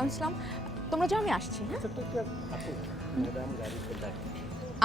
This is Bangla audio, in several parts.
আসসালাম তোমরা যাও আমি আসছি হ্যাঁ? আমাকে?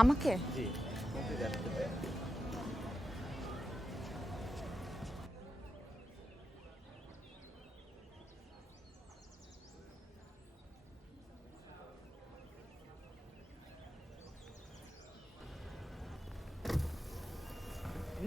আমাকে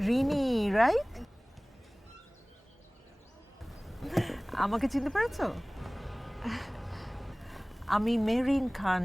রিনি রাইট আমাকে চিনতে পেরেছ? আমি মেরিন খান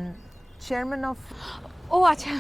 চেয়ারম্যান অফ ও আচ্ছা।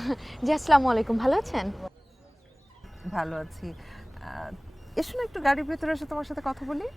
জি আসসালামু আলাইকুম। ভালো আছেন? ভালো আছি। এসো না একটু গাড়ির ভেতরে এসে তোমার সাথে কথা বলি।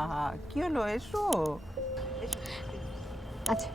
আহা কি হলো? এসো। আচ্ছা।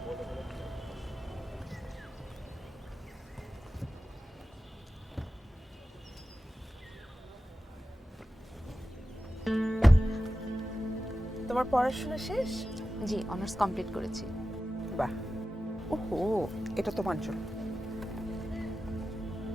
তোমার পড়াশোনা শেষ? জি অনার্স কমপ্লিট করেছি। বাহ। ওহো এটা তোমার জন্য।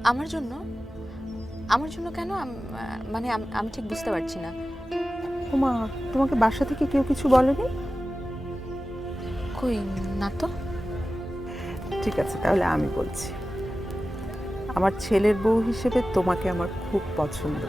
আমার জন্য? আমার জন্য কেন? মানে আমি ঠিক বুঝতে পারছি না। ওমা তোমাকে বাসা থেকে কেউ কিছু বলেনি? কই না তো। ঠিক আছে তাহলে আমি বলছি। আমার ছেলের বউ হিসেবে তোমাকে আমার খুব পছন্দ।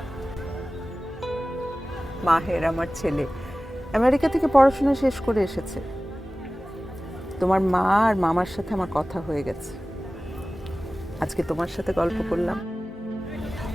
মাহের আমার ছেলে। আমেরিকা থেকে পড়াশোনা শেষ করে এসেছে। তোমার মা আর মামার সাথে আমার কথা হয়ে গেছে। আজকে তোমার সাথে গল্প করলাম।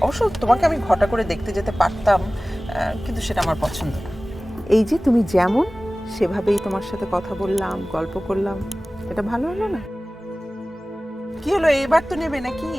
অবশ্য তোমাকে আমি ঘটা করে দেখতে যেতে পারতাম কিন্তু সেটা আমার পছন্দ না। এই যে তুমি যেমন সেভাবেই তোমার সাথে কথা বললাম গল্প করলাম। এটা ভালো হলো না? কি হলো এবার তো নেবে নাকি?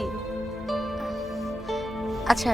আচ্ছা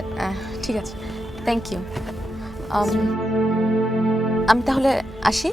ঠিক আছে। থ্যাংক ইউ আমি তাহলে আসি।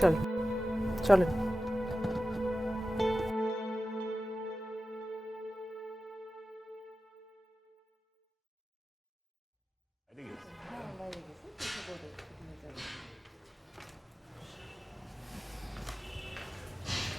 চলো চলো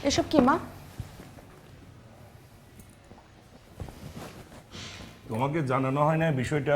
এসব কি মা তোমাকে জানানো হয় না বিষয়টা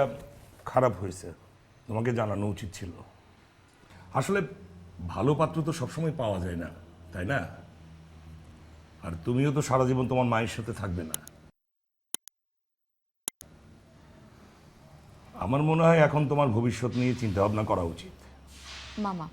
খারাপ হয়েছে। তোমাকে জানানো উচিত ছিল। আসলে ভালো পাত্র তো সবসময় পাওয়া যায় না তাই না? আর তুমিও তো সারা জীবন তোমার মায়ের সাথে থাকবে না। আমার মনে হয় এখন তোমার ভবিষ্যৎ নিয়ে চিন্তা ভাবনা করা উচিত। মামা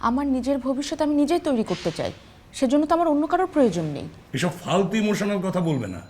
আমার নিজের ভবিষ্যৎ আমি নিজেই তৈরি করতে চাই। সেজন্য তো আমার অন্য কারোর প্রয়োজন নেই। এসব ফালতু ইমোশনাল কথা বলবে না।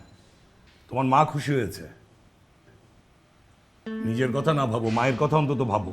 তোমার মা খুশি হয়েছে। নিজের কথা না ভাবো মায়ের কথা অন্তত ভাবো।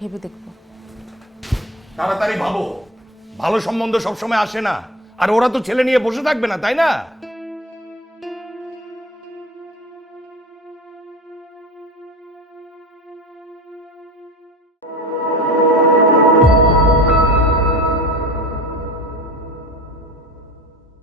ভেবে দেখব। তাড়াতাড়ি ভাবো। ভালো সম্বন্ধ সবসময় আসে না। আর ওরা তো ছেলে নিয়ে বসে থাকবে না তাই না?